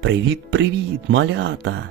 Привіт-привіт, малята!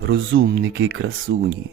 Розумники красуні!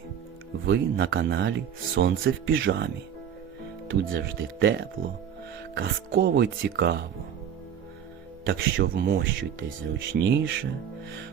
Ви на каналі Сонце в піжамі. Тут завжди тепло, казково цікаво. Так що вмощуйтесь зручніше,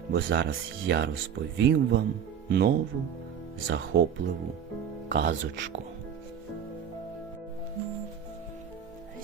бо зараз я розповім вам нову захопливу казочку.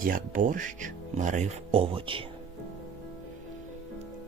Як борщ марив овочі.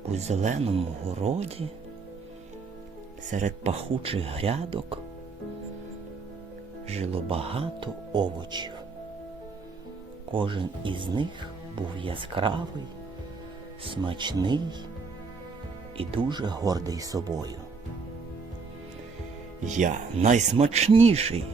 У зеленому городі серед пахучих грядок жило багато овочів. Кожен із них був яскравий, смачний і дуже гордий собою. Я найсмачніший,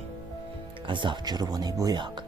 казав червоний буряк.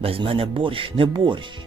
Без мене борщ не борщ.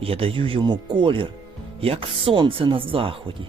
Я даю йому колір, як сонце на заході.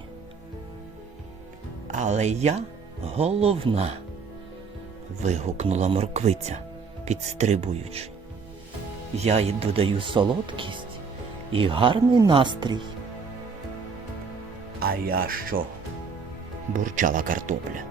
Але я головна, вигукнула морквиця, підстрибуючи. Я їй додаю солодкість і гарний настрій. А я що? бурчала картопля.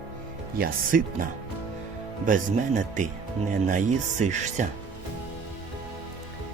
Я ситна, без мене ти не наїсишся.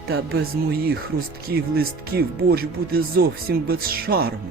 Та без моїх хрустків листків борщ буде зовсім без шарму.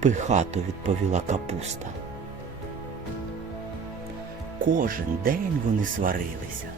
Пихато відповіла капуста. Кожен день вони сварилися,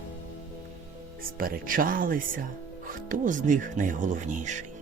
сперечалися, хто з них найголовніший.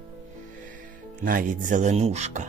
Навіть зеленушка,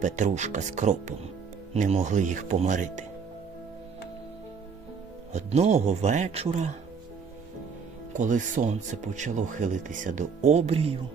Петрушка з кропом не могли їх помирити. Одного вечора коли сонце почало хилитися до обрію,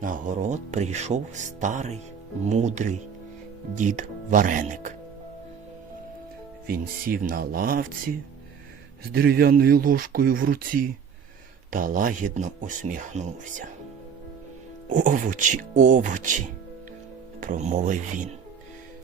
на город прийшов старий, мудрий дід Вареник. Він сів на лавці з дерев'яною ложкою в руці та лагідно усміхнувся. Овочі, овочі, промовив він.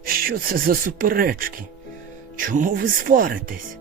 Що це за суперечки? Чому ви сваритесь?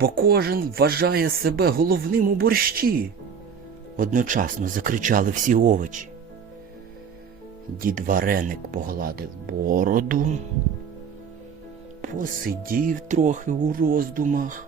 Бо кожен вважає себе головним у борщі. Одночасно закричали всі овочі. Дід Вареник погладив бороду, посидів трохи у роздумах,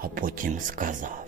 а потім сказав.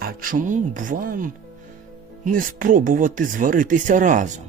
А чому б вам не спробувати зваритися разом?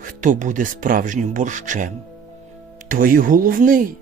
Хто буде справжнім борщем, той і головний.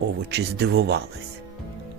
Овочі здивувались,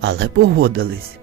але погодились.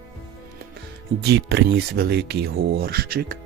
Дід приніс великий горщик,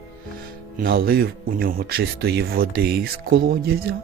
налив у нього чистої води з колодязя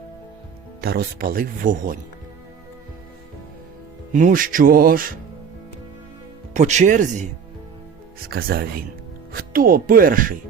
та розпалив вогонь. Ну що ж, по черзі, сказав він, хто перший?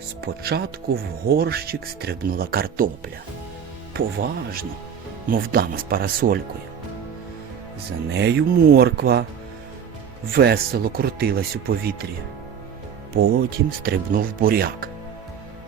Спочатку в горщик стрибнула картопля. Поважно мов дама з парасолькою. За нею морква весело крутилась у повітрі. Потім стрибнув буряк,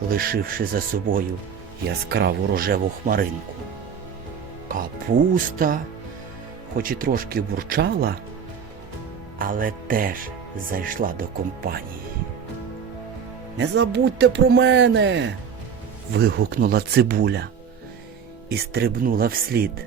лишивши за собою яскраву рожеву хмаринку. Капуста, хоч і трошки бурчала, але теж зайшла до компанії. Не забудьте про мене. вигукнула цибуля і стрибнула вслід,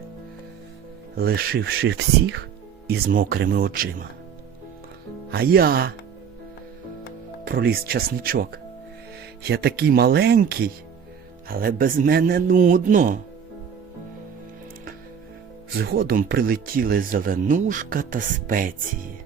лишивши всіх із мокрими очима. А я проліз часничок. Я такий маленький, але без мене нудно. Згодом прилетіли зеленушка та спеції,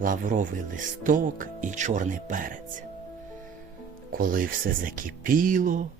лавровий листок і чорний перець. Коли все закипіло,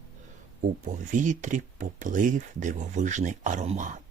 у повітрі поплив дивовижний аромат.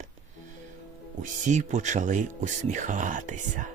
Усі почали усміхатися.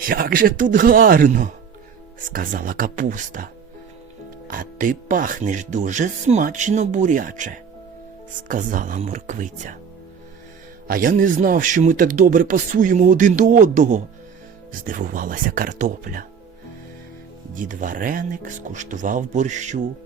Як же тут гарно, сказала капуста. А ти пахнеш дуже смачно, буряче, сказала морквиця. А я не знав, що ми так добре пасуємо один до одного, здивувалася картопля. Дід Вареник скуштував борщу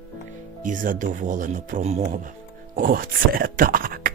і задоволено промовив. Оце так.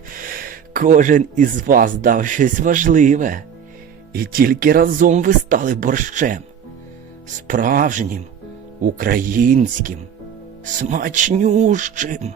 Кожен із вас дав щось важливе. І тільки разом ви стали борщем. Справжнім, українським, смачнющим.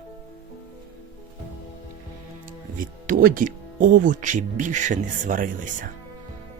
Відтоді овочі більше не сварилися.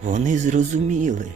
Вони зрозуміли,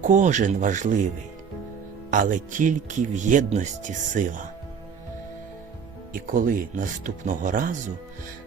кожен важливий, але тільки в єдності сила. І коли наступного разу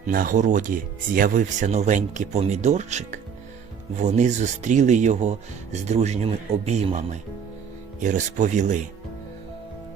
на городі з'явився новенький помідорчик, вони зустріли його з дружніми обіймами і розповіли: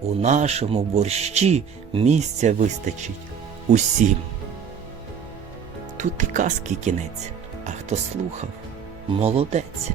у нашому борщі місця вистачить усім. Тут і казки кінець, а хто слухав, молодець.